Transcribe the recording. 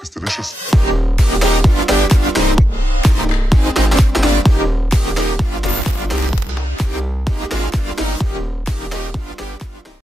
It's delicious.